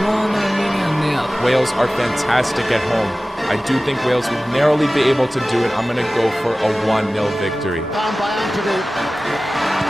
원어민이 않네요. Wales are fantastic at home. I do think Wales would narrowly be able to do it. I'm going to go for a 1 0 victory. Found by Anthony.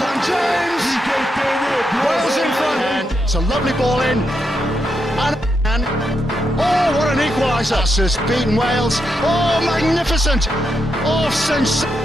Dan James! Wales in front. It's a lovely ball in. And, and oh, what an equaliser! Has beaten Wales. Oh, magnificent! Oh, sensational!